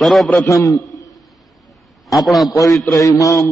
સર્વપ્રથમ આપણા પવિત્ર ઇમામ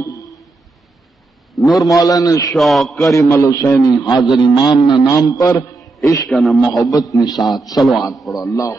નૂર મૌલાના શાહ કરીમલ હુસૈની હાજર ઇમામના નામ પર ઇશ્ક અને મોહબ્બતની સાથ સલવાત પડો અલ્લાહ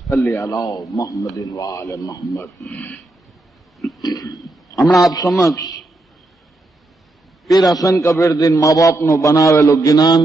સલ્લી અલા મોહમ્મદિન વાલે મોહમ્મદ હમણાં આપ સમક્ષ પીર હસન કબીરદીન મા બાપનું બનાવેલું જ્ઞાન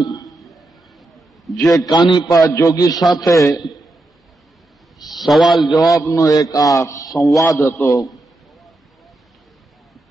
જે કાનીપા જોગી સાથે સવાલ જવાબનો એક આ સંવાદ હતો.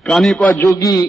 કાનીપા જોગી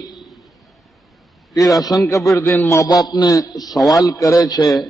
પીર હસન કબીરદીન મા બાપને સવાલ કરે છે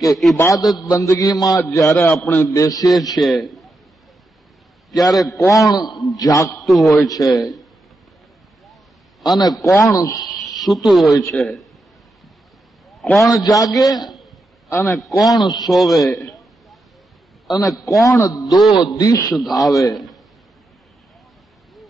કે ઇબાદત બંદગીમાં જ્યારે આપણે બેસીએ છીએ, ત્યારે કોણ જાગતું હોય છે અને કોણ સૂતું હોય છે? કોણ જાગે અને કોણ સોવે? અને કોણ દો દિશ ધાવે?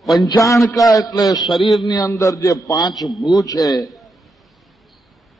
પંચાણકા એટલે શરીરની અંદર જે પાંચ ભૂ છે,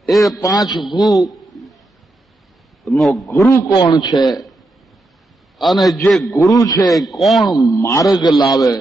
એ પાંચ ભૂ ગુરુ કોણ છે? અને જે ગુરુ છે, કોણ માર્ગ લાવે?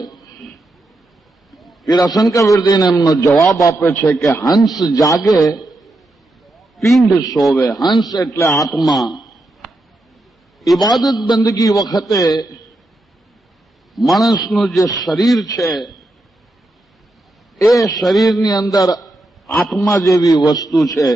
પીરાશન કબીરદીન એમનો જવાબ આપે છે કે હંસ જાગે, પિંડ સોવે. હંસ એટલે આત્મા. ઇબાદત બંદગી વખતે માણસનું જે શરીર છે, એ શરીરની અંદર આત્મા જેવી વસ્તુ છે,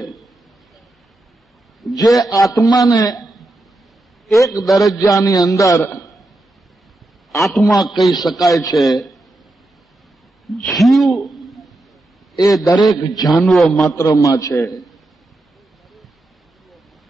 જે આત્માને એક દરજ્જાની અંદર આત્મા કહી શકાય છે, જીવ એ દરેક જાનવો માત્રમાં છે.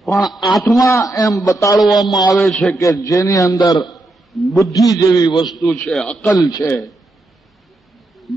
પણ આઠમા એમ બતાડવામાં આવે છે કે જેની અંદર બુદ્ધિ જેવી વસ્તુ છે, અકલ છે,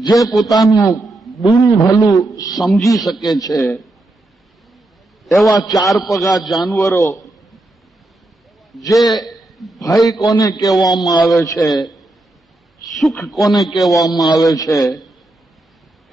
જે પોતાનું બુરું ભલું સમજી શકે છે, એવા ચાર પગા જાનવરો જે ભય કોને કહેવામાં આવે છે, સુખ કોને કહેવામાં આવે છે,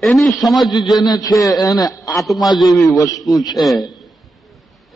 એની સમજ જેને છે એને આત્મા જેવી વસ્તુ છે.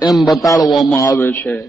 એમ બતાડવામાં આવે છે.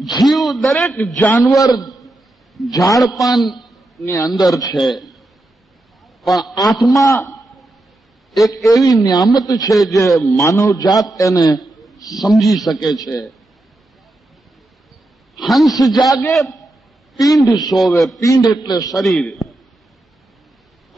જીવ દરેક જાનવર ઝાડપાનની અંદર છે. પણ આત્મા એક એવી નિયામત છે જે માનવજાત એને સમજી શકે છે. હંસ જાગે, પિંડ સોવે, પિંડ એટલે શરીર.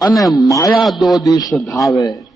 અને માયા દો દિશ ધાવે.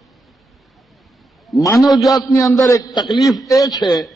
માનવજાતની અંદર એક તકલીફ એ છે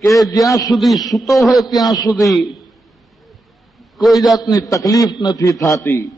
કે જ્યાં સુધી સૂતો હોય ત્યાં સુધી કોઈ જાતની તકલીફ નથી થતી.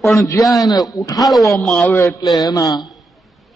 પણ જ્યાં એને ઉઠાડવામાં આવે એટલે એના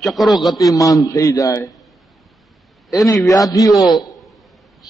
ચક્રો ગતિમાન થઈ જાય. એની વ્યાધિઓ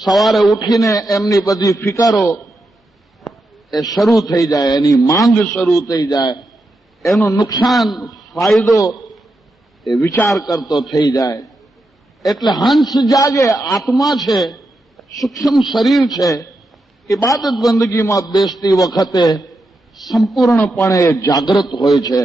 સવારે ઉઠીને એમની બધી ફિકરો એ શરૂ થઈ જાય, એની માંગ શરૂ થઈ જાય. એનું નુકસાન, ફાયદો એ વિચાર કરતો થઈ જાય. એટલે હંસ જાગે, આત્મા છે, સૂક્ષ્મ શરીર છે ઇબાદત બંદગીમાં બેસતી વખતે સંપૂર્ણપણે જાગૃત હોય છે.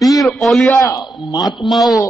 પીર, ઓલિયા, મહાત્માઓ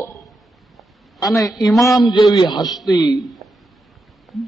અને ઇમામ જેવી હસ્તી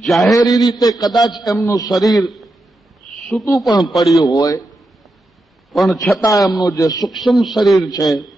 જાહેરી રીતે કદાચ એમનું શરીર સૂતું પણ પડ્યું હોય, પણ છતાં એમનું જે સૂક્ષ્મ શરીર છે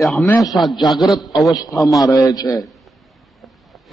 એ હંમેશા જાગ્રત અવસ્થામાં રહે છે.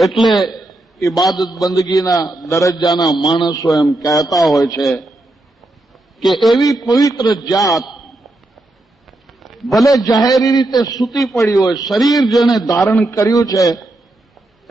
એટલે ઇબાદત બંદગીના દરજ્જાના માણસો એમ કહેતા હોય છે કે એવી પવિત્ર જાત ભલે જાહેરી રીતે સૂતી પડી હોય, શરીર જેને ધારણ કર્યું છે,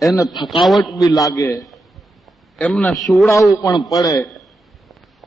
એને થકાવટ બી લાગે. એમને સુવડાવવું પણ પડે.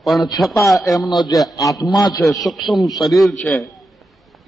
પણ છતાં એમનો જે આત્મા છે, સૂક્ષ્મ શરીર છે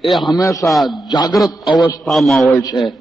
એ હંમેશા જાગ્રત અવસ્થામાં હોય છે.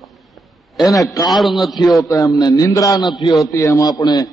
એને કાળ નથી હોતો, એમને નિંદ્રા નથી હોતી, એમ આપણે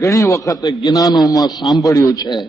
ઘણી વખતે જ્ઞાનોમાં સાંભળ્યું છે.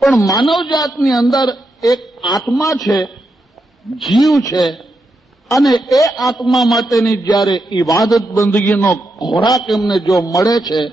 પણ માનવજાતની અંદર એક આત્મા છે, જીવ છે, અને એ આત્મા માટેની જ્યારે ઇબાદત બંદગીનો ખોરાક એમને જો મળે છે,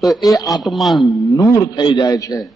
તો એ આત્મા નૂર થઈ જાય છે.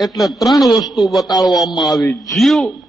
એટલે ત્રણ વસ્તુ બતાડવામાં આવી. જીવ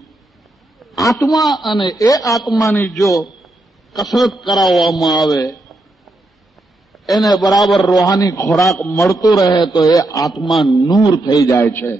આત્મા અને એ આત્માની જો કસરત કરાવવામાં આવે, એને બરાબર રોહાની ખોરાક મળતો રહે તો એ આત્મા નૂર થઈ જાય છે.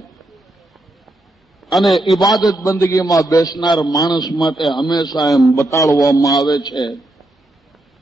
અને ઇબાદત બંદગીમાં બેસનાર માણસ માટે હંમેશા એમ બતાડવામાં આવે છે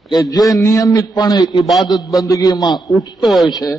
કે જે નિયમિતપણે ઇબાદત બંદગીમાં ઉઠતો હોય છે,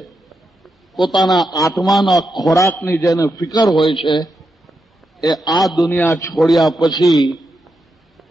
પોતાના આત્માના ખોરાકની જેને ફિકર હોય છે એ આ દુનિયા છોડ્યા પછી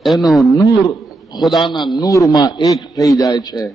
એનો નૂર, ખુદાના નૂરમાં એક થઈ જાય છે.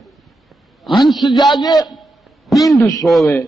હંસ જાગે, પિંડ સોવે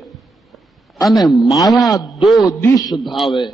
અને માયા દો દિશ ધાવે.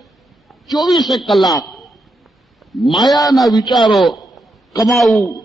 ચોવીસે કલાક માયાના વિચારો કમાવું,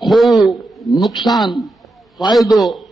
ખોવું, નુકસાન, ફાયદો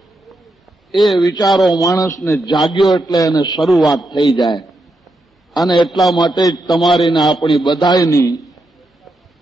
એ વિચારો માણસને જાગ્યો એટલે એને શરૂઆત થઈ જાય. અને એટલા માટે જ તમારી ને આપણી બધાની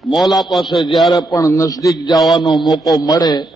મોલા પાસે જ્યારે પણ નજદીક જવાનો મોકો મળે,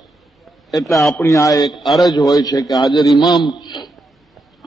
એટલે આપણી આ એક અરજ હોય છે કે હાજર ઇમામ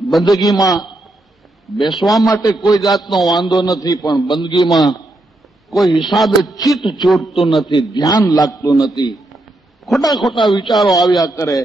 બંદગીમાં બેસવા માટે કોઈ જાતનો વાંધો નથી, પણ બંદગીમાં કોઈ હિસાબ ચિત્ત ચોટતું નથી, ધ્યાન લાગતું નથી. ખોટા ખોટા વિચારો આવ્યા કરે.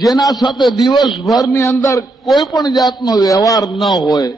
જેના સાથે દિવસભરની અંદર કોઈ પણ જાતનો વ્યવહાર ન હોય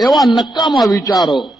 એવા નક્કામાં વિચારો.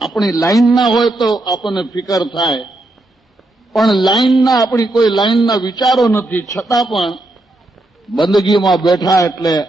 આપણી લાઈનના હોય તો આપણને ફિકર થાય. પણ લાઈનના આપણી કોઈ લાઈનના વિચારો નથી. છતાં પણ બંદગીમાં બેઠા એટલે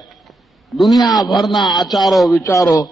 દુનિયાભરના આચારો, વિચારો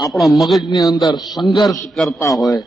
આપણા મગજની અંદર સંઘર્ષ કરતા હોય.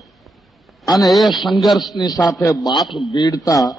અને એ સંઘર્ષની સાથે બાથ ભીડતા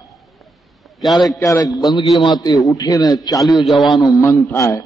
ક્યારેક ક્યારેક બંદગીમાંથી ઉઠીને ચાલ્યું જવાનું મન થાય.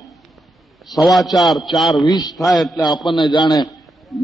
સવા ચાર ચાર વીસ થાય એટલે આપણને જાણે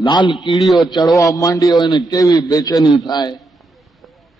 લાલ કીડીઓ ચડવા માંડી હોય ને કેવી બેચેની થાય.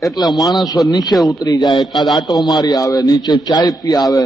એટલે માણસો નીચે ઉતરી જાય એકાદ આટો મારી આવે, નીચે ચાય પી આવે,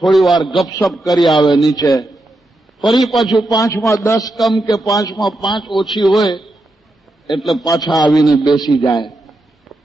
થોડી વાર ગપસપ કરી આવે નીચે. ફરી પાછું પાંચમાં દસ કમ કે પાંચમાં પાંચ ઓછી હોય, એટલે પાછા આવીને બેસી જાય.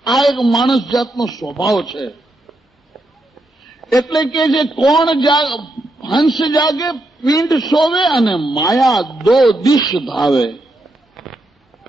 આ એક માણસ જાતનો સ્વભાવ છે. એટલે કે જે કોણ જાગ હંસ જાગે, પિંડ સોવે અને માયા દો દિશ ધાવે.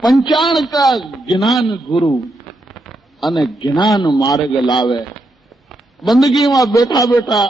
પંચાણ કા જ્ઞાન ગુરુ અને જ્ઞાન માર્ગ લાવે. બંદગીમાં બેઠા બેઠા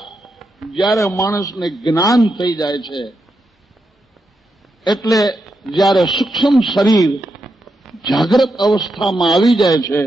જ્યારે માણસને જ્ઞાન થઈ જાય છે, એટલે જ્યારે સૂક્ષ્મ શરીર જાગ્રત અવસ્થામાં આવી જાય છે,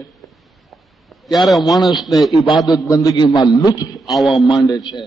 ત્યારે માણસને ઇબાદત બંદગીમાં લુત્ફ આવવા માંડે છે.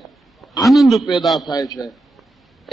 આનંદ પેદા થાય છે.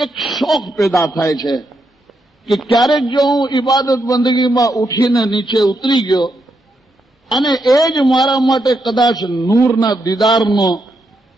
એક શોખ પેદા થાય છે કે ક્યારેક જો હું ઇબાદત બંદગીમાં ઉઠીને નીચે ઉતરી ગયો અને એ જ મારા માટે કદાચ નૂરના દીદારનો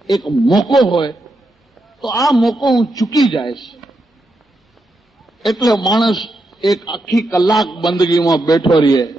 એક મોકો હોય, તો આ મોકો હું ચૂકી જઈશ. એટલે માણસ એક આખી કલાક બંદગીમાં બેઠો રહીએ.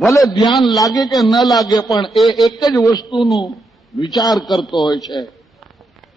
ભલે ધ્યાન લાગે કે ન લાગે, પણ એ એક જ વસ્તુનું વિચાર કરતો હોય છે.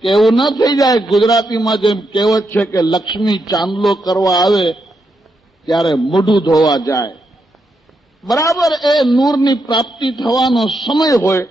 એવું ન થઈ જાય ગુજરાતીમાં જેમ કહેવત છે કે લક્ષ્મી ચાંદલો કરવા આવે ત્યારે મોઢું ધોવા જાય. બરાબર એ નૂરની પ્રાપ્તિ થવાનો સમય હોય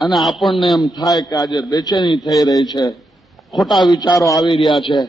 અને આપણને એમ થાય કે આજે બેચેની થઈ રહી છે, ખોટા વિચારો આવી રહ્યા છે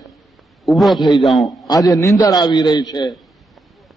ઊભો થઈ જાઉં, આજે નીંદર આવી રહી છે.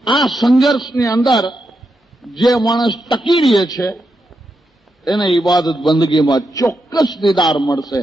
આ સંઘર્ષની અંદર જે માણસ ટકી રહે છે એને ઇબાદત બંદગીમાં ચોક્કસ દીદાર મળશે.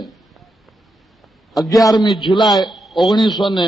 અગિયારમી જુલાઈ ઓગણીસો ને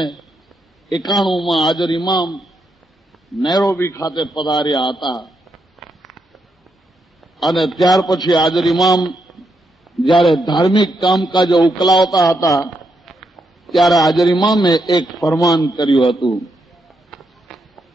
એકાણુંમાં હાજર ઇમામ નૈરોબી ખાતે પધાર્યા હતા. અને ત્યાર પછી હાજર ઇમામ જ્યારે ધાર્મિક કામકાજો ઉકલાવતા હતા, ત્યારે હાજર ઇમામે એક ફરમાન કર્યું હતું.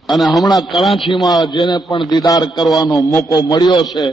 અને હમણાં કરાચીમાં જેને પણ દીદાર કરવાનો મોકો મળ્યો છે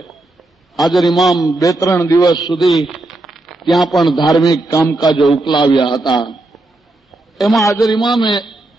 હાજર ઇમામ બે ત્રણ દિવસ સુધી ત્યાં પણ ધાર્મિક કામકાજો ઉકલાવ્યા હતા. એમાં હાજર ઇમામે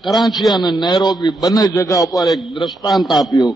કરાચી અને નૈરોબી બંને જગા ઉપર એક દ્રષ્ટાંત આપ્યું,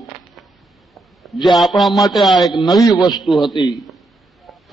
જે આપણા માટે આ એક નવી વસ્તુ હતી.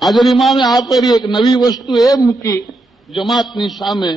હાજર ઇમામે આપેલી એક નવી વસ્તુ એ મૂકી જમાતની સામે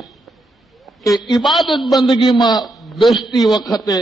કે ઇબાદત બંદગીમાં બેસતી વખતે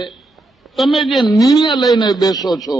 તમે જે નિર્ણય લઈને બેસો છો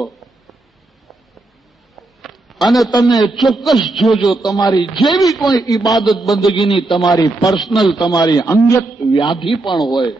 અને તમે ચોક્કસ જોજો, તમારી જેવી કોઈ ઇબાદત બંદગીની, તમારી પર્સનલ, તમારી અંગત વ્યાધિ પણ હોય,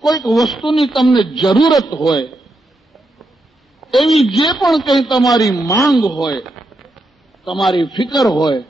કોઈક વસ્તુની તમને જરૂરત હોય, એવી જે પણ કંઈ તમારી માંગ હોય, તમારી ફિકર હોય,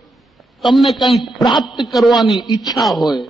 તમને કંઈ પ્રાપ્ત કરવાની ઈચ્છા હોય,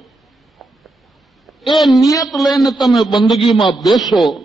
એ નિયત લઈને તમે બંદગીમાં બેસો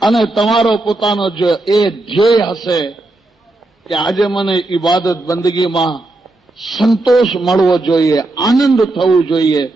અને તમારો પોતાનો જે એ ધ્યેય હશે આજે મને ઇબાદત બંદગીમાં સંતોષ મળવો જોઈએ, આનંદ થવું જોઈએ.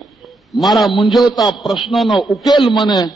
મારા મૂંઝવતા પ્રશ્નોનો ઉકેલ મને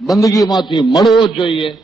બંદગીમાંથી મળવો જોઈએ.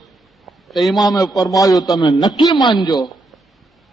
તો ઇમામે ફરમાયું તમે નક્કી માનજો,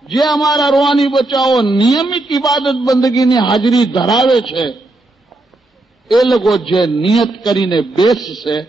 જે અમારા રૂહાની બચાવો નિયમિત ઇબાદત બંદગીની હાજરી ધરાવે છે, એ લોકો જે નિયત કરીને બેસશે,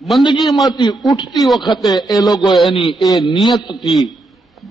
બંદગીમાંથી ઉઠતી વખતે એ લોકો એની એ નિયતથી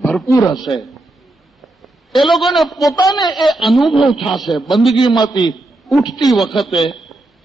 ભરપૂર હશે. એ લોકોને પોતાને એ અનુભવ થશે. બંદગીમાંથી ઉઠતી વખતે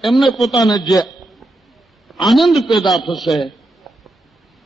એમને પોતાને જે આનંદ પેદા થશે,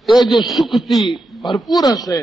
એ જે સુખથી ભરપૂર હશે,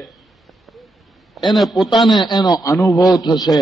એને પોતાને એનો અનુભવ થશે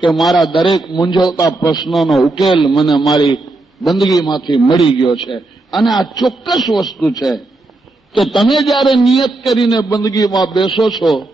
કે મારા દરેક મૂંઝવતા પ્રશ્નોનો ઉકેલ મને મારી બંદગીમાંથી મળી ગયો છે. અને આ ચોક્કસ વસ્તુ છે કે તમે જ્યારે નિયત કરીને બંદગીમાં બેસો છો,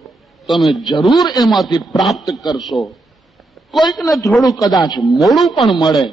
તમે જરૂર એમાંથી પ્રાપ્ત કરશો. કોઈકને થોડું કદાચ મોડું પણ મળે.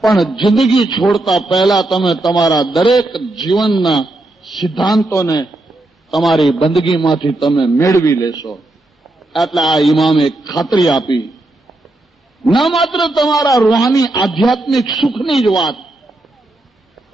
પણ જિંદગી છોડતા પહેલા તમે તમારા દરેક જીવનના સિદ્ધાંતોને તમારી બંદગીમાંથી તમે મેળવી લેશો. એટલે આ ઇમામે ખાતરી આપી. ન માત્ર તમારા રૂહાની આધ્યાત્મિક સુખની જ વાત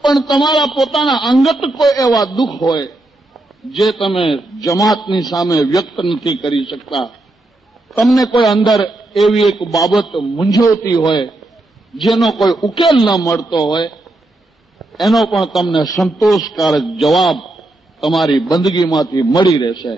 પણ તમારા પોતાના અંગત કોઈ એવા દુઃખ હોય જે તમે જમાતની સામે વ્યક્ત નથી કરી શકતા. તમને કોઈ અંદર એવી એક બાબત મૂંઝવતી હોય, જેનો કોઈ ઉકેલ ન મળતો હોય, એનો પણ તમને સંતોષકારક જવાબ તમારી બંદગીમાંથી મળી રહેશે.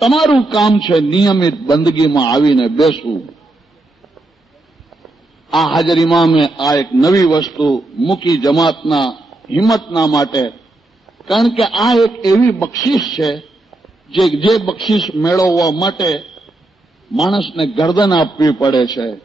તમારું કામ છે નિયમિત બંદગીમાં આવીને બેસવું. આ હાજર ઇમામે આ એક નવી વસ્તુ મૂકી જમાતના હિંમતના માટે. કારણ કે આ એક એવી બક્ષિસ છે જે જે મેળવવા માટે માણસને ગરદન આપવી પડે છે.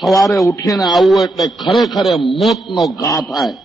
સવારે ઉઠીને આવવું એટલે ખરેખર મોતનો ઘા થાય.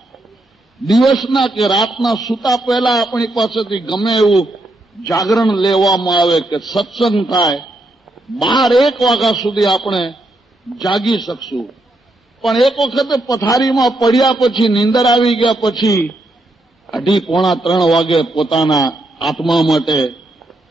દિવસના કે રાતના સૂતા પહેલા આપણી પાસેથી ગમે એવું જાગરણ લેવામાં આવે કે સત્સંગ થાય બાર એક વાગ્યા સુધી આપણે જાગી શકશું. પણ એક વખતે પથારીમાં પડ્યા પછી, નીંદર આવી ગયા પછી, અઢી પોણા ત્રણ વાગે પોતાના આત્મા માટે,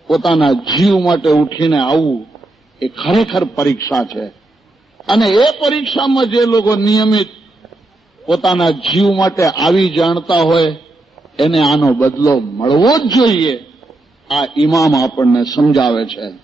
પોતાના જીવ માટે ઉઠીને આવવું એ ખરેખર પરીક્ષા છે. અને એ પરીક્ષામાં જે લોકો નિયમિત પોતાના જીવ માટે આવી જાણતા હોય, એને આનો બદલો મળવો જ જોઈએ. આ ઇમામ આપણને સમજાવે છે.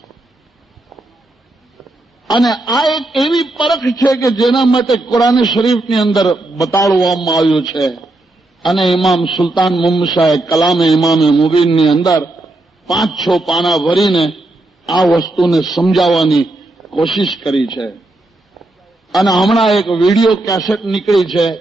અને આ એક એવી પરખ છે કે જેના માટે કુરાન શરીફની અંદર બતાડવામાં આવ્યું છે. અને ઇમામ સુલતાન મુમસાએ કલામે ઇમામે મુબીનની અંદર પાંચ છ પાના ભરીને આ વસ્તુને સમજાવવાની કોશિશ કરી છે. અને હમણાં એક વીડિયો કેસેટ નીકળી છે,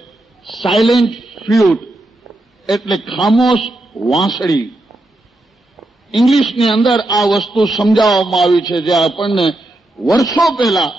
સાયલેન્ટ ફ્લ્યુટ એટલે ખામોશ વાંસળી. ઇંગ્લિશની અંદર આ વસ્તુ સમજાવવામાં આવી છે, જે આપણને વર્ષો પહેલા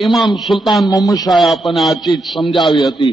ઇમામ સુલતાન મોહમ્મદ શાહે આપણને આ ચીજ સમજાવી હતી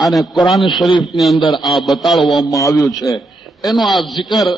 અને કુરાન શરીફની અંદર આ બતાડવામાં આવ્યું છે. એનો આ જિકર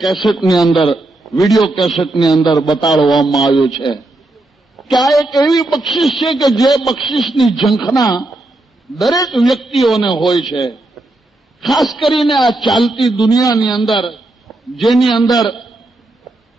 કેસેટની અંદર, વીડિયો કેસેટની અંદર બતાડવામાં આવ્યું છે. કે આ એક એવી બક્ષિસ છે કે જે બક્ષિસની ઝંખના દરેક વ્યક્તિઓને હોય છે. ખાસ કરીને આ ચાલતી દુનિયાની અંદર, જેની અંદર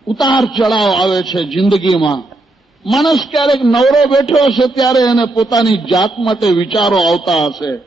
ઉતાર ચડાવ આવે છે જિંદગીમાં. માણસ ક્યારેક નવરો બેઠો હશે ત્યારે એને પોતાની જાત માટે વિચારો આવતા હશે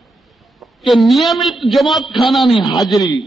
કે નિયમિત જમાતખાનાની હાજરી.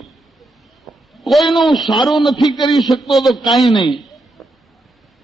કોઈનું સારું નથી કરી શકતો તો કાંઈ નહીં.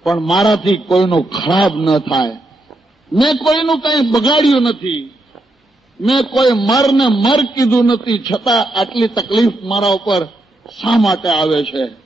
પણ મારાથી કોઈનું ખરાબ ન થાય. મેં કોઈનું કંઈ બગાડ્યું નથી. મેં કોઈ મર ને મર કીધું નથી છતાં આટલી તકલીફ મારા ઉપર શા માટે આવે છે?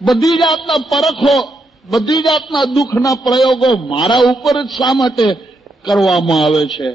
બધી જાતના પરખો, બધી જાતના દુઃખના પ્રયોગો મારા ઉપર જ શા માટે કરવામાં આવે છે?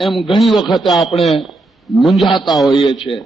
એમ ઘણી વખતે આપણે મૂંઝાતા હોઈએ છીએ.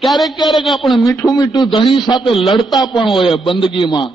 ક્યારેક ક્યારેક આપણે મીઠું મીઠું ધણી સાથે લડતા પણ હોય બંદગીમાં.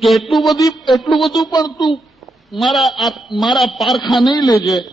કે એટલું બધી, એટલું બધું પણ તું મારા મારા પારખા નહીં લેજે,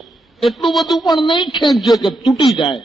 એટલું બધું પણ નહીં ખેંચજે કે તૂટી જાય.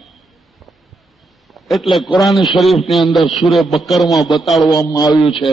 એટલે કુરાન શરીફની અંદર સુરે બકરમાં બતાડવામાં આવ્યું છે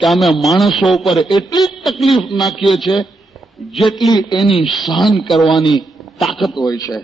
કે અમે માણસો ઉપર એટલી તકલીફ નાખીએ છીએ જેટલી એની સહન કરવાની તાકાત હોય છે.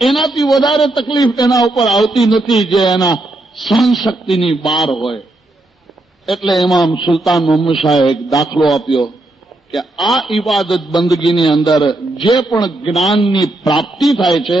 એનાથી વધારે તકલીફ એના ઉપર આવતી નથી જે એના સહન શક્તિની બહાર હોય. એટલે ઇમામ સુલતાન મોહમ્મદ શાહે એક દાખલો આપ્યો કે આ ઇબાદત બંદગીની અંદર જે પણ જ્ઞાનની પ્રાપ્તિ થાય છે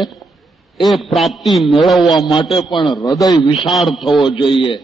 એ પ્રાપ્તિ મેળવવા માટે પણ હૃદય વિશાળ થવો જોઈએ.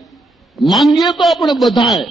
માંગીએ તો આપણે બધાએ.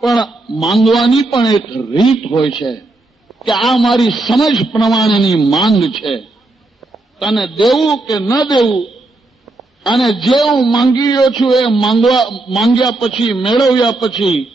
પણ માંગવાની પણ એક રીત હોય છે કે આ મારી સમજ પ્રમાણેની માંગ છે. તને દેવું કે ન દેવું? અને જે હું માંગી રહ્યો છું એ માંગવા, માંગ્યા પછી, મેળવ્યા પછી,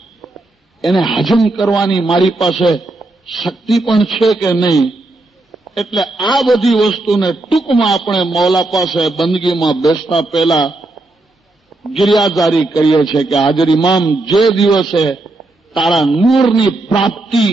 એને હજમ કરવાની મારી પાસે શક્તિ પણ છે કે નહીં? એટલે આ બધી વસ્તુને ટૂંકમાં આપણે મૌલા પાસે બંદગીમાં બેસતા પહેલા ગિરિયાજારી કરીએ છીએ કે હાજર ઇમામ જે દિવસે તારા નૂરની પ્રાપ્તિ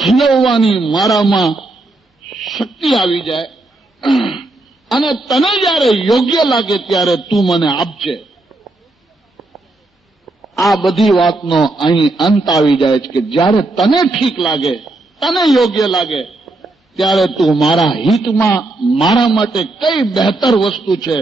ઝીલવવાની મારામાં શક્તિ આવી જાય અને તને જ્યારે યોગ્ય લાગે ત્યારે તું મને આપજે. આ બધી વાતનો અહીં અંત આવી જાય છે કે જ્યારે તને ઠીક લાગે, તને યોગ્ય લાગે ત્યારે તું મારા હિતમાં મારા માટે કઈ બહેતર વસ્તુ છે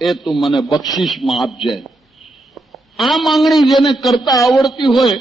એ તું મને બક્ષિસમાં આપજે. આ માંગણી જેને કરતા આવડતી હોય,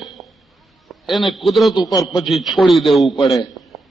એને કુદરત ઉપર પછી છોડી દેવું પડે.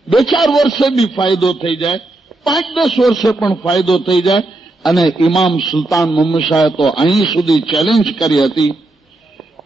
બે ચાર વર્ષે બી ફાયદો થઈ જાય, પાંચ દસ વર્ષે પણ ફાયદો થઈ જાય, અને ઇમામ સુલતાન મોહમ્મદ શાહે તો અહીં સુધી ચેલેન્જ કરી હતી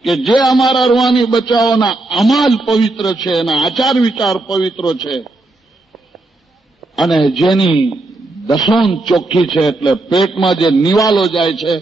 કે જે અમારા રૂહાની બચાવોના અમાલ પવિત્ર છે, એના આચાર વિચાર પવિત્ર છે અને જેની દસોન ચોખ્ખી છે એટલે પેટમાં જે નિવાલો જાય છે,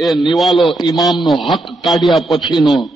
એ નિવાલો ઇમામનો હક કાઢ્યા પછીનો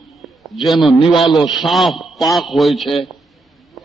જેનો નિવાલો સાફ પાક હોય છે,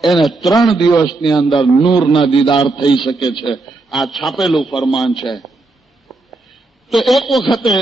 એને ત્રણ દિવસની અંદર નૂરના દીદાર થઈ શકે છે. આ છાપેલું ફરમાન છે. તો એક વખતે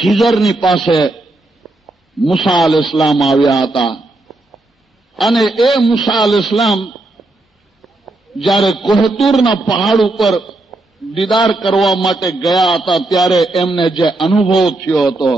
ખીજરની પાસે મુસા અલ ઇસ્લામ આવ્યા હતા. અને એ મુસા અલ ઇસ્લામ જ્યારે કોહતુરના પહાડ ઉપર દીદાર કરવા માટે ગયા હતા, ત્યારે એમને જે અનુભવ થયો હતો,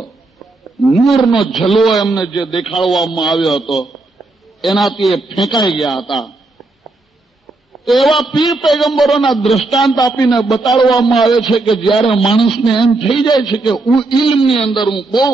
નૂરનો જલવો એમને જે દેખાડવામાં આવ્યો હતો, એનાથી એ ફેંકાઈ ગયા હતા. એવા પીર પૈગંબરોના દ્રષ્ટાંત આપીને બતાડવામાં આવે છે કે જ્યારે માણસને એમ થઈ જાય છે કે હું ઇલમની અંદર હું બહુ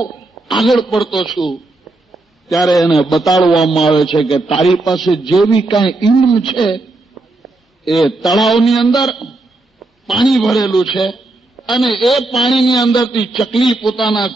આગળ પડતો છું, ત્યારે એને બતાડવામાં આવે છે કે તારી પાસે જેવી કાંઈ ઇલ્મ છે એ તળાવની અંદર પાણી ભરેલું છે અને એ પાણીની અંદરથી ચકલી પોતાના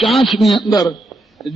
ચાંચની અંદર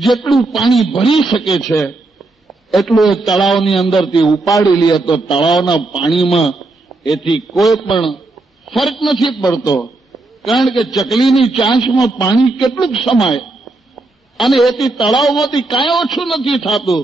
જેટલું પાણી ભરી શકે છે, એટલું એ તળાવની અંદરથી ઉપાડી લે તો તળાવના પાણીમાં એથી કોઈ પણ ફરક નથી પડતો. કારણ કે ચકલીની ચાંચમાં પાણી કેટલું સમાય અને એથી તળાવમાંથી કાંઈ ઓછું નથી થતું.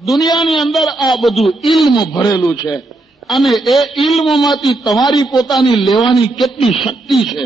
દુનિયાની અંદર આ બધું ઇલ્મ ભરેલું છે. અને એ ઇલ્મમાંથી તમારી પોતાની લેવાની કેટલી શક્તિ છે?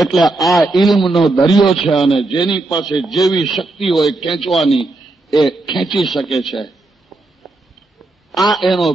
એટલે આ ઇલ્મનો દરિયો છે અને જેની પાસે જેવી શક્તિ હોય ખેંચવાની, એ ખેંચી શકે છે. આ એનો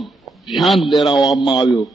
ધ્યાન દેરાવવામાં આવ્યું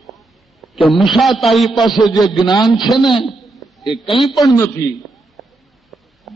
કે મુસા તારી પાસે જે જ્ઞાન છે ને, એ કંઈ પણ નથી.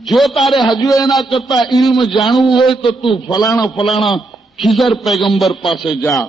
જો તારે હજુ એના કરતા ઇલ્મ જાણવું હોય તો તું ફલાણા ફલાણા ખિઝર પૈગંબર પાસે જા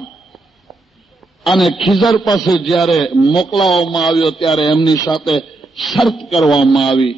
અને ખિઝર પાસે જ્યારે મોકલાવવામાં આવ્યો ત્યારે એમની સાથે શરત કરવામાં આવી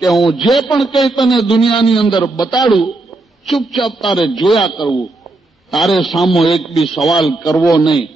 કે હું જે પણ કંઈ તને દુનિયાની અંદર બતાડું, ચૂપચાપ તારે જોયા કરવું. તારે સામો એક બી સવાલ કરવો નહીં.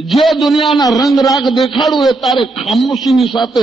જે દુનિયાના રંગ રાગ દેખાડું એ તારે ખામોશીની સાથે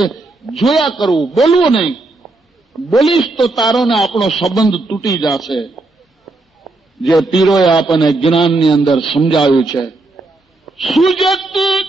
જોયા કરવું. બોલવું નહીં. બોલીશ તો તારો ને આપણો સંબંધ તૂટી જશે. જે પીરોએ આપણને જ્ઞાનની અંદર સમજાવ્યું છે. સુજતી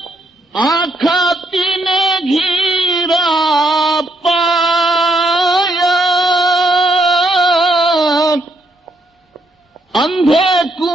આખાતીને ઘીરા પાયા. અંધે કુ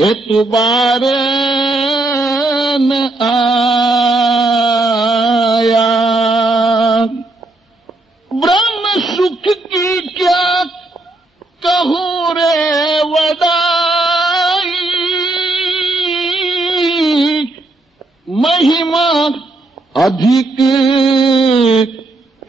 એતુબારે ન आया अधिक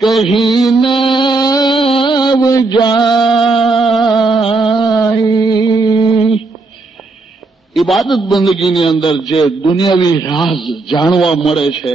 કહી નવ જાય ઇબાદત બંદગીની અંદર જે દુનિયાવી રાજ જાણવા મળે છે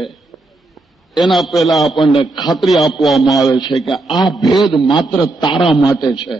એના પહેલા આપણને ખાતરી આપવામાં આવે છે કે આ ભેદ માત્ર તારા માટે છે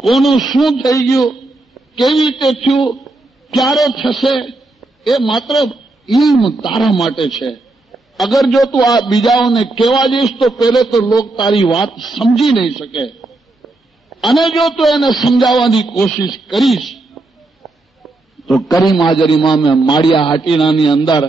કોનું શું થઈ ગયું કેવી રીતે થયું ક્યારે થશે એ માત્ર ઇલ્મ તારા માટે છે અગર જો તું આ બીજાઓને કહેવા જઈશ, તો પહેલે તો લોક તારી વાત સમજી નહીં શકે. અને જો તું એને સમજાવવાની કોશિશ કરીશ, તો કરીમ હાજર ઇમામે માળિયા હાટીનાની અંદર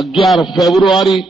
અગિયાર ફેબ્રુઆરી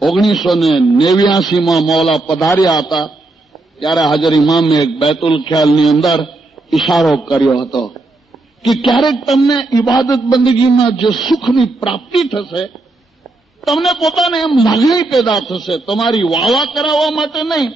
ઓગણીસો ને નેવ્યાસીમાં મોલા પધાર્યા હતા, ત્યારે હાજર ઇમામે એક બેતુલ ખ્યાલની અંદર ઇશારો કર્યો હતો કે ક્યારેક તમને ઇબાદત બંદગીમાં જે સુખની પ્રાપ્તિ થશે તમને પોતાને એમ લાગણી પેદા થશે. તમારી વાવા કરાવવા માટે નહીં.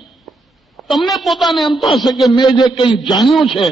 તમને પોતાને એમ થશે કે મેં જે કંઈ જાણ્યું છે,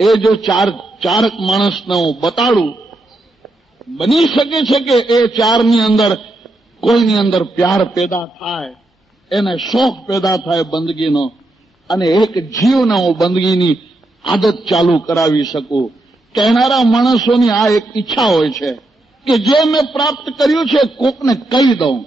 એ જો ચાર ચારક માણસને હું બતાડું, બની શકે છે કે એ ચારની અંદર કોઈની અંદર પ્યાર પેદા થાય, એને શોખ પેદા થાય બંદગીનો, અને એક જીવને હું બંદગીની આદત ચાલુ કરાવી શકું. કહેનારા માણસોની આ એક ઈચ્છા હોય છે. કે જે મેં પ્રાપ્ત કર્યું છે કોકને કહી દઉં.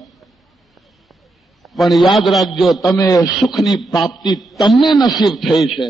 પણ યાદ રાખજો, તમે સુખની પ્રાપ્તિ તમને નસીબ થઈ છે.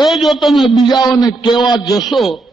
એ જો તમે બીજાઓને કહેવા જશો,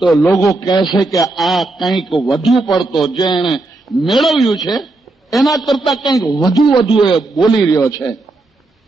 તો લોકો કહેશે કે આ કંઈક વધુ પડતો જે એણે મેળવ્યું છે, એના કરતા કંઈક વધુ વધુ એ બોલી રહ્યો છે.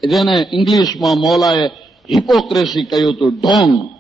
જેને ઇંગ્લિશમાં મોલાએ હિપોક્રેસી કહ્યું હતું ઢોંગ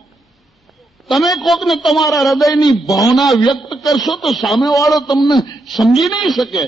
તમે કોકને તમારા હૃદયની ભાવના વ્યક્ત કરશો તો સામેવાળો તમને સમજી નહીં શકે.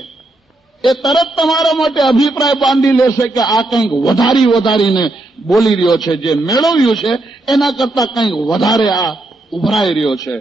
એ તરત તમારા માટે અભિપ્રાય બાંધી લેશે કે આ કંઈક વધારી વધારીને બોલી રહ્યો છે, જે મેળવ્યું છે, એના કરતા કંઈક વધારે આ ઉભરાઈ રહ્યો છે.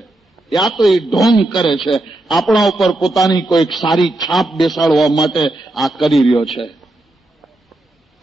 યા તો એ ઢોંગ કરે છે, આપણા ઉપર પોતાની કોઈક સારી છાપ બેસાડવા માટે આ કરી રહ્યો છે.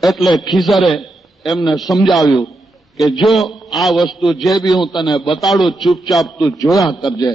એટલે ખીઝરે એમને સમજાવ્યું કે જો આ વસ્તુ જે બી હું તને બતાડું, ચૂપચાપ તું જોયા કરજે.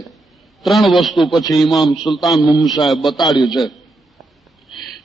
ત્રણ વસ્તુ પછી ઇમામ સુલતાન મુમસાએ બતાડ્યું છે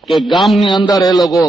કે ગામની અંદર એ લોકો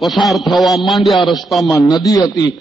પસાર થવા માંડ્યા રસ્તામાં નદી હતી,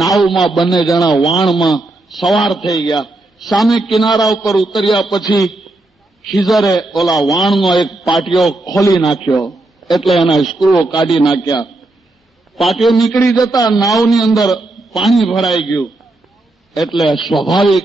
નાવમાં બંને જણા વાણમાં સવાર થઈ ગયા. સામે કિનારા ઉપર ઉતર્યા પછી ખીઝરે ઓલા વાણનો એક પાટિયો ખોલી નાખ્યો, એટલે એના સ્ક્રુઓ કાઢી નાખ્યા. પાટિયો નીકળી જતા નાવની અંદર પાણી ભરાઈ ગયું એટલે સ્વાભાવિક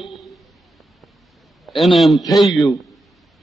એને એમ થઈ ગયું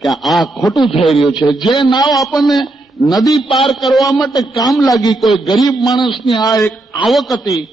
કે આ ખોટું થઈ રહ્યું છે. જે નાવ આપણને નદી પાર કરવા માટે કામ લાગી, કોઈ ગરીબ માણસની આ એક આવક હતી,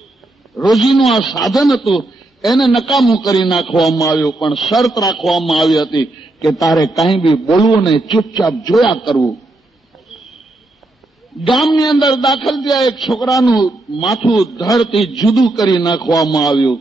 રોજીનું આ સાધન હતું, એને નકામું કરી નાખવામાં આવ્યું, પણ શરત રાખવામાં આવી હતી કે તારે કાંઈ બી બોલવું નહીં, ચૂપચાપ જોયા કરવું. ગામની અંદર દાખલ થયા એક છોકરાનું માથું ધડથી જુદું કરી નાખવામાં આવ્યું.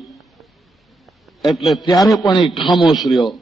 એટલે ત્યારે પણ એ ખામોશ રહ્યો.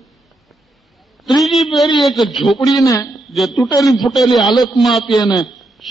ત્રીજી પેઢી એક ઝોપડીને જે તૂટેલી ફૂટેલી હાલતમાં હતી એને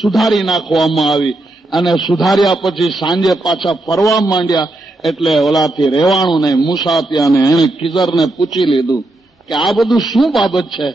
સુધારી નાખવામાં આવી અને સુધાર્યા પછી સાંજે પાછા ફરવા માંડ્યા એટલે ઓલાથી રહેવાનું ને મૂસા ત્યાં એણે કિઝરને પૂછી લીધું કે આ બધું શું બાબત છે?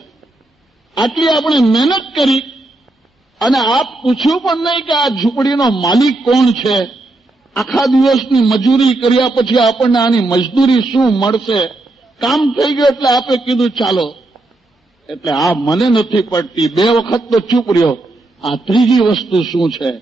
આટલી આપણે મહેનત કરી અને આપ પૂછ્યું પણ નહીં કે આ ઝૂંપડીનો માલિક કોણ છે? આખા દિવસની મજૂરી કર્યા પછી આપણને આની મજદૂરી શું મળશે? કામ થઈ ગયું એટલે આપે કીધું, ચાલો. એટલે આ મને નથી પડતી. બે વખત તો ચૂપ રહ્યો. આ ત્રીજી વસ્તુ શું છે?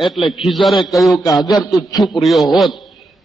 એટલે ખીઝરે કહ્યું કે અગર તું ચૂપ રહ્યો હોત,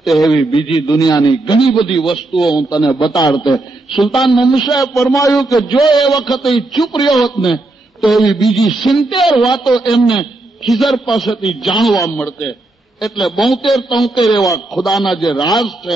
તો એવી બીજી દુનિયાની ઘણી બધી વસ્તુઓ હું તને બતાડતે. સુલતાન મમસાએ ફરમાયું કે જો એ વખતે ચૂપ રહ્યો હોત ને તો એવી બીજી સિત્તેર વાતો એમને ખીઝર પાસેથી જાણવા મળતે. એટલે બોતેર તોતેર એવા ખુદાના જે રાજ છે,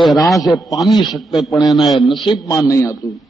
એ રાજ એ પામી શકતે, પણ એના એ નસીબમાં નહીં હતું.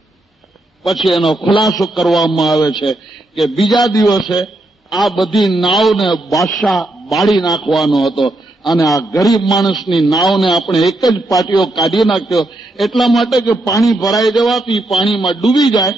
પછી એનો ખુલાસો કરવામાં આવે છે કે બીજા દિવસે આ બધી નાવને બાદશાહ બાળી નાખવાનો હતો અને આ ગરીબ માણસની નાવને આપણે એક જ પાટીઓ કાઢી નાખ્યો. એટલા માટે કે પાણી ભરાઈ જવાથી પાણીમાં ડૂબી જાય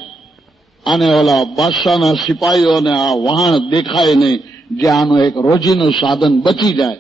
અને ઓલા બાદશાહના સિપાહીઓને આ વાહણ દેખાય નહીં જે આનું એક રોજીનું સાધન બચી જાય.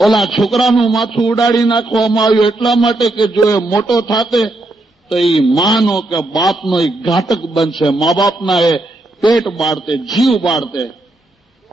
ઓલા છોકરાનું માથું ઉડાડી નાખવામાં આવ્યું એટલા માટે કે જો એ મોટો થાતે, તો એ માનો કે બાપનો એ ઘાતક બનશે. મા બાપના એ પેટ બાળતે, જીવ બાળતે.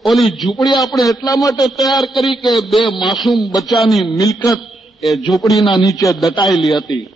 ઓલી ઝૂંપડી આપણે એટલા માટે તૈયાર કરી કે બે માસૂમ બચ્ચાની મિલકત એ ઝૂંપડીના નીચે દટાયેલી હતી.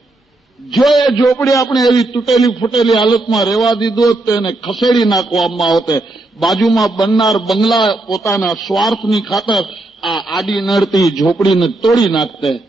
જો ઝૂંપડી આપણે એવી તૂટેલી ફૂટેલી હાલતમાં રહેવા દીધો તો એને ખસેડી નાખવામાં આવતે. બાજુમાં બનનાર બંગલા પોતાના સ્વાર્થની ખાતર આ આડી નડતી ઝોપડીને તોડી નાખતે.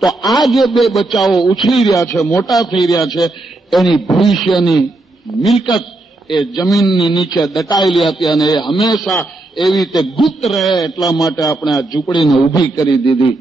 તો આ જે બે બચ્ચાઓ ઉછળી રહ્યા છે, મોટા થઈ રહ્યા છે, એની ભવિષ્યની મિલકત એ જમીનની નીચે દટાયેલી હતી અને એ હંમેશા એવી રીતે ગુપ્ત રહે એટલા માટે આપણે આ ઝૂંપડીને ઊભી કરી દીધી.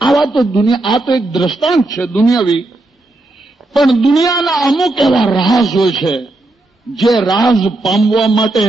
આવા તો દુનિયા, આ તો એક દ્રષ્ટાંત છે દુનિયાવી. પણ દુનિયાના અમુક એવા રાજ હોય છે, જે રાજ પામવા માટે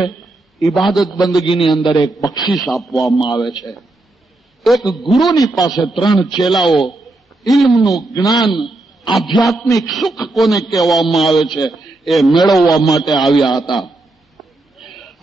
ઇબાદત બંદગીની અંદર એક બક્ષિસ આપવામાં આવે છે. એક ગુરુની પાસે ત્રણ ચેલાઓ ઇલ્મનું જ્ઞાન, આધ્યાત્મિક સુખ કોને કહેવામાં આવે છે એ મેળવવા માટે આવ્યા હતા.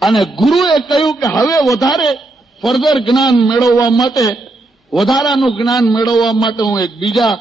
અને ગુરુએ કહ્યું કે હવે વધારે ફર્ધર જ્ઞાન મેળવવા માટે, વધારાનું જ્ઞાન મેળવવા માટે હું એક બીજા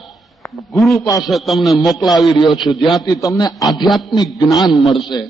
ગુરુ પાસે તમને મોકલાવી રહ્યો છું. જ્યાંથી તમને આધ્યાત્મિક જ્ઞાન મળશે.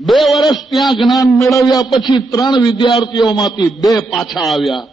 બે વર્ષ ત્યાં જ્ઞાન મેળવ્યા પછી ત્રણ વિદ્યાર્થીઓમાંથી બે પાછા આવ્યા.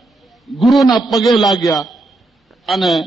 ગુરુના પગે લાગ્યા અને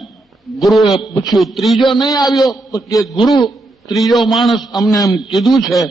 ગુરુએ પૂછ્યું, ત્રીજો નહીં આવ્યો? તો કે, ગુરુ, ત્રીજો માણસ અમને એમ કીધું છે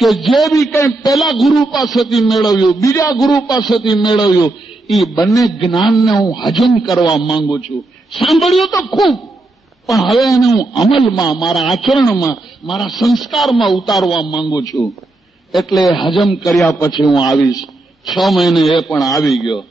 કે જે બી કંઈ પેલા ગુરુ પાસેથી મેળવ્યું, બીજા ગુરુ પાસેથી મેળવ્યું એ બંને જ્ઞાનને હું હજમ કરવા માંગુ છું. સાંભળ્યું તો ખૂબ. પણ હવે એને હું અમલમાં, મારા આચરણમાં, મારા સંસ્કારમાં ઉતારવા માંગુ છું. એટલે હજમ કર્યા પછી હું આવીશ. છ મહિને એ પણ આવી ગયો.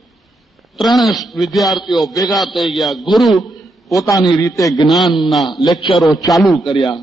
ત્રણે વિદ્યાર્થીઓ ભેગા થઈ ગયા. ગુરુ પોતાની રીતે જ્ઞાનના લેક્ચરો ચાલુ કર્યા.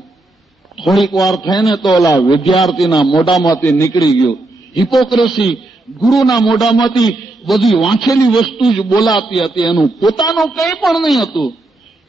થોડીક વાર થઈને તો ઓલા વિદ્યાર્થીના મોઢામાંથી નીકળી ગયું. હિપોક્રેસી ગુરુના મોઢામાંથી બધી વાંચેલી વસ્તુ જ બોલાતી હતી. એનું પોતાનું કંઈ પણ નહીં હતું.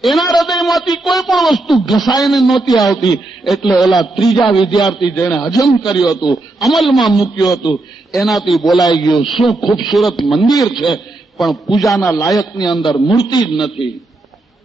એના હૃદયમાંથી કોઈ પણ વસ્તુ ઘસાઈને નહોતી આવતી. એટલે ઓલા ત્રીજા વિદ્યાર્થી જેણે હજમ કર્યું હતું, અમલમાં મૂક્યું હતું, એનાથી બોલાઈ ગયું, શું ખૂબસૂરત મંદિર છે, પણ પૂજાના લાયકની અંદર મૂર્તિ જ નથી.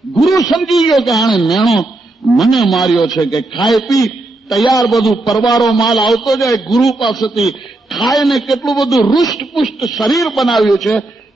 ગુરુ સમજી ગયો કે આણે મેણો મને માર્યો છે કે ખાઈ પી, તૈયાર બધું પરવારો માલ આવતો જાય ગુરુ પાસેથી. ખાઈને કેટલું બધું રૂષ્ટપુષ્ટ શરીર બનાવ્યું છે,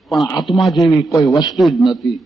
પણ આત્મા જેવી કોઈ વસ્તુ જ નથી.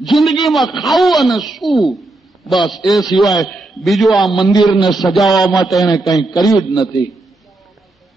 જિંદગીમાં ખાવું અને શું? બસ એ સિવાય બીજું આ મંદિરને સજાવવા માટે એને કંઈ કર્યું જ નથી.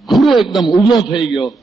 ગુરુ એકદમ ઊભો થઈ ગયો.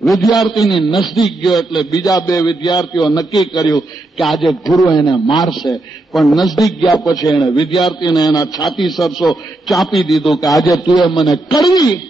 વિદ્યાર્થીની નજદીક ગયો એટલે બીજા બે વિદ્યાર્થીઓ નક્કી કર્યું કે આજે ગુરુ એને મારશે. પણ નજદીક ગયા પછી એને વિદ્યાર્થીને એના છાતી સરસો ચાપી દીધું કે આજે તું એ મને કરવી.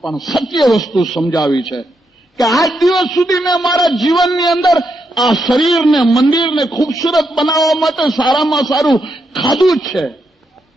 પણ સત્ય વસ્તુ સમજાવી છે કે આજ દિવસ સુધી મેં મારા જીવનની અંદર આ શરીરને, મંદિરને ખૂબસૂરત બનાવવા માટે સારામાં સારું ખાધું જ છે.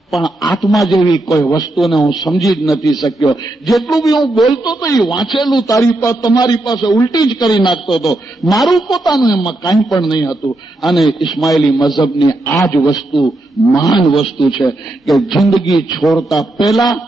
પણ આત્મા જેવી કોઈ વસ્તુને હું સમજી જ નથી શક્યો. જેટલું બી હું બોલતો તો એ વાંચેલું તારી પાસે તમારી પાસે ઉલટી જ કરી નાખતો હતો મારું પોતાનું એમાં કાંઈ પણ નહીં હતું. અને ઇસ્માઇલી મઝહબની આ જ વસ્તુ મહાન વસ્તુ છે કે જિંદગી છોડતા પહેલા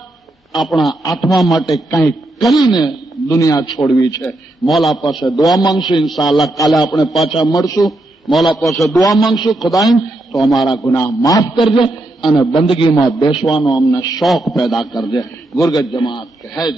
આપણા આત્મા માટે કંઈક કરીને દુનિયા છોડવી છે. મોલા પાસે દુઆ માંગશું ઇન્શાલ્લાહ કાલે આપણે પાછા મળશું. મોલા પાસે દુઆ માંગશું ખુદાઈન તો અમારા ગુનાહ માફ કરજે અને બંદગીમાં બેસવાનો અમને શોખ પેદા કરજે. ગુરગત જમાત કહે